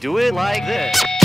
do it like this.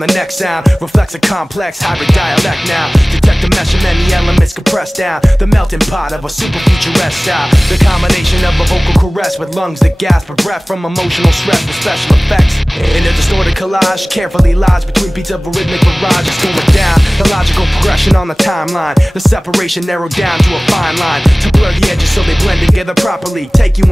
The next sound reflects a complex hybrid dialect now. Detect the mesh of many elements compressed down. The melting pot of a super futuresque style. The combination of a vocal caress with lungs that gasp for breath From emotional stress with special effects. In a distorted collage, carefully lies between beats of a rhythmic barrage. It's going down, the logical progression on the timeline. The separation narrowed down to a fine line. To blur the edges so they blend together properly. Take you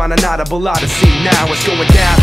on an audible odyssey. Now it's going down,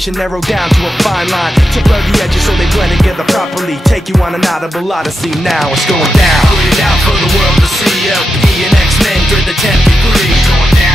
Separation narrowed down to a fine line To blur the edges so they blend together properly Take you on an audible odyssey Now it's going down Put it out for the world to see. LP and X-Men to the 10th degree.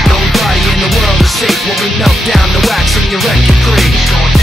Nobody in the world is safe when we melt down the wax in your record crease.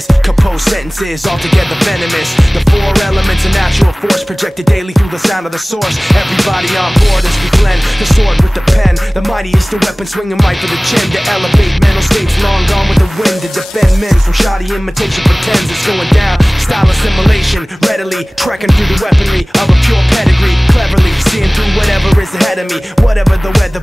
Is composed sentences altogether venomous. The four elements of natural force projected daily through the sound of the source. Everybody on board as we blend the sword with the pen. The mightiest the weapon swinging right for the chin To elevate mental states. Long gone with the wind To defend men from shoddy imitation pretends. It's going down Style assimilation. Readily trekking through the weaponry of a pure pedigree. Cleverly seeing through whatever is ahead of me. Whatever the weather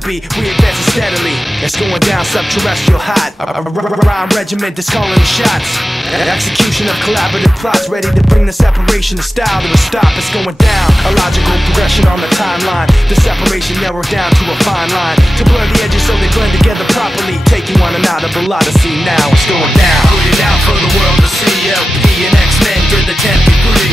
be, we advance steadily. It's going down subterrestrial hot. A, rhyme regiment that's calling the shots. Execution of collaborative plots Ready to bring the separation of style to a stop. It's going down. A logical progression on the timeline. The separation narrowed down to a fine line. To blur the edges so they blend together properly. Take you on an audible odyssey Now it's going down. Put it out for the world to see. LP and X-Men to the 10th degree.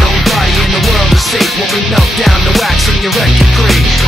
Nobody in the world is safe when we melt down the wax in your record crease.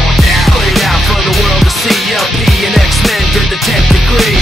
Put it out for the world to see. LP and X-Men to the 10th degree.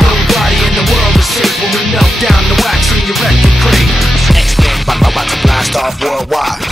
Nobody in the world is safe when we melt down the wax in your record crease. X-Men about, about to blast off worldwide.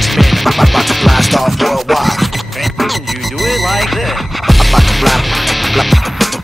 X-Men about, about to blast off worldwide. You do it like this. About to blast, blast,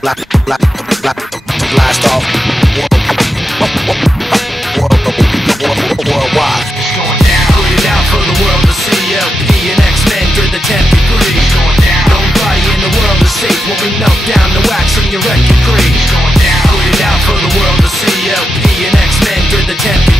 blast, blast, blast, to blast off worldwide. Going down. Put it out for the world to see. LP and X-Men the 10th degree. Nobody in the world is safe down the wax in your record crease. Put it out for the world to see. LP and X-Men to the 10th